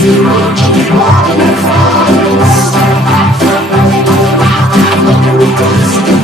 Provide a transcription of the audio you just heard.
Zero. Christ.